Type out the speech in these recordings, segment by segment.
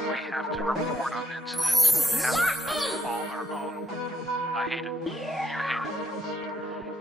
have to report on incidents that happen all our own. I hate it. You hate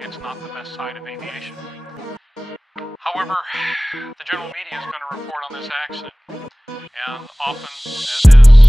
it. It's not the best side of aviation. However, the general media is going to report on this accident. And often, as is